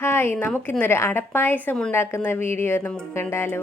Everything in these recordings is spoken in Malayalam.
ഹായ് നമുക്കിന്നൊരു അടപ്പായസം ഉണ്ടാക്കുന്ന വീഡിയോ നമുക്ക് കണ്ടാലോ?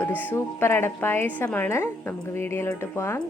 ഒരു സൂപ്പർ അടപ്പായസമാണ്. നമുക്ക് വീഡിയോയിലോട്ട് പോകാം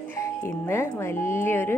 ഇന്ന് വലിയൊരു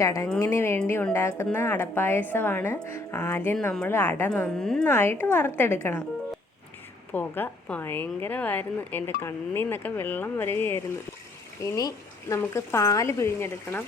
ചടങ്ങിന് വേണ്ടി ഉണ്ടാക്കുന്ന അടപ്പായസമാണ്. ആദ്യം നമ്മൾ അട നന്നായിട്ട് വറുത്തെടുക്കണം. പുക ഭയങ്കരമായിരുന്നു. എന്റെ കണ്ണിൽ നിന്നൊക്കെ വെള്ളം വരികയായിരുന്നു. ഇനി നമുക്ക് പാൽ പിഴിഞ്ഞെടുക്കണം.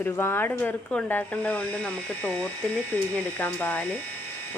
ഒരുപാട് പേർക്ക് ഉണ്ടാക്കേണ്ടതുകൊണ്ട് നമുക്ക് തോർത്തിൽ പിഴിഞ്ഞെടുക്കാം പാൽ.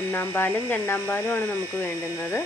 ഒന്നാം പാലും രണ്ടാം പാലുമാണ് നമുക്ക് വേണ്ടുന്നത്.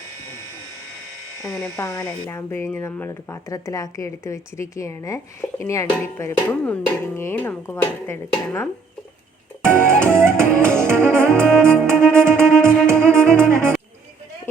അങ്ങനെ പാലെല്ലാം പിഴിഞ്ഞ് നമ്മളൊരു പാത്രത്തിലാക്കി എടുത്ത് വെച്ചിരിക്കുകയാണ്. ഇനി അണ്ടിപ്പരിപ്പും മുന്തിരിങ്ങയും നമുക്ക് വറുത്തെടുക്കണം.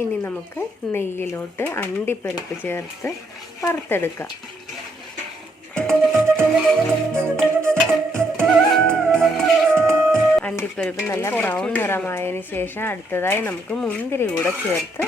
ഇനി നമുക്ക് നെയ്യിലോട്ട് അണ്ടിപ്പരിപ്പ് ചേർത്ത് വറുത്തെടുക്കാം. അണ്ടിപ്പരിപ്പ് നല്ല ബ്രൗൺ നിറമായതിന് ശേഷം അടുത്തതായി നമുക്ക് മുന്തിരി കൂടെ ചേർത്ത്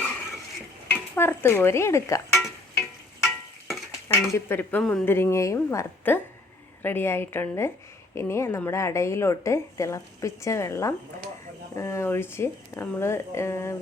വറുത്ത് കോരി എടുക്കാം. അണ്ടിപ്പരിപ്പ് മുന്തിരിങ്ങയും വറുത്ത് റെഡിയായിട്ടുണ്ട്. ഇനി നമ്മുടെ അടയിലോട്ട് തിളപ്പിച്ച വെള്ളം ഒഴിച്ച് നമ്മൾ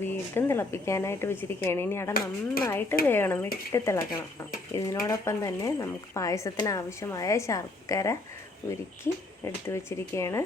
വീണ്ടും തിളപ്പിക്കാനായിട്ട് വെച്ചിരിക്കുകയാണ്. ഇനി അട നന്നായിട്ട് വേകണം വിട്ട് തിളക്കണം. ഇതിനോടൊപ്പം തന്നെ നമുക്ക് പായസത്തിന് ആവശ്യമായ ശർക്കര ഉരുക്കി എടുത്തു വെച്ചിരിക്കുകയാണ്.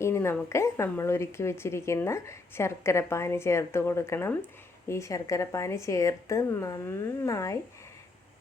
ഇനി നമുക്ക് നമ്മൾ ഒരുക്കി വെച്ചിരിക്കുന്ന ശർക്കര ചേർത്ത് കൊടുക്കണം. ഈ ശർക്കര ചേർത്ത് നന്നായി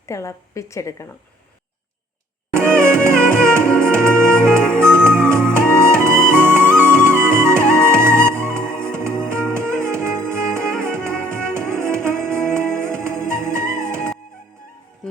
തിളപ്പിച്ചെടുക്കണം.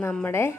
നമ്മുടെ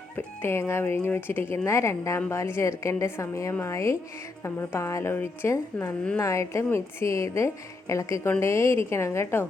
തേങ്ങ വിഴിഞ്ഞു വെച്ചിരിക്കുന്ന രണ്ടാം പാൽ ചേർക്കേണ്ട സമയമായി. നമ്മൾ പാലൊഴിച്ച് നന്നായിട്ട് മിക്സ് ചെയ്ത് ഇളക്കിക്കൊണ്ടേയിരിക്കണം കേട്ടോ.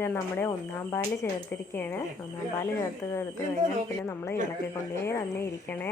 ഇത് നമ്മുടെ ഒന്നാം പാൽ ചേർത്തിരിക്കുകയാണ് ഒന്നാം പാൽ ചേർത്ത് ചേർത്ത് കഴിഞ്ഞാൽ പിന്നെ നമ്മൾ ഇളക്കിക്കൊണ്ടേ തന്നെ ഇരിക്കണേ.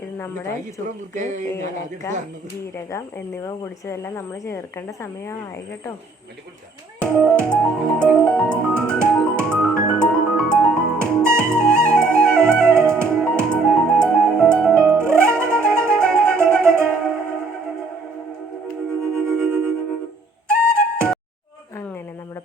ഇത് നമ്മുടെ ചുക്ക് ഏലക്ക ജീരകം എന്നിവ കുടിച്ചതെല്ലാം നമ്മൾ ചേർക്കേണ്ട സമയമായി കേട്ടോ.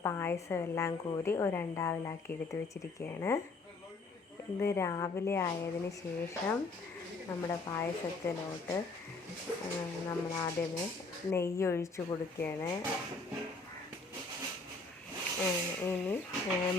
പായസം എല്ലാം കൂടി ഒരണ്ടാവിലാക്കി രണ്ടാവിലാക്കി എടുത്ത് വെച്ചിരിക്കുകയാണ്. ഇത് രാവിലെ ആയതിന് ശേഷം നമ്മുടെ പായസത്തിലോട്ട് നമ്മൾ ആദ്യമേ നെയ്യ് ഒഴിച്ചു കൊടുക്കുകയാണ് ഇനി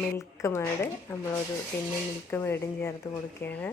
മിൽക്ക് മേട് നമ്മളൊരു ടിന്ന് മിൽക്ക് മേടും ചേർത്ത് കൊടുക്കുകയാണ്.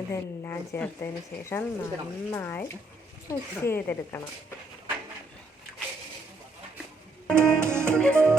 ഇതെല്ലാം ചേർത്തതിന് ശേഷം നന്നായി മിക്സ് ചെയ്തെടുക്കണം. Thank you.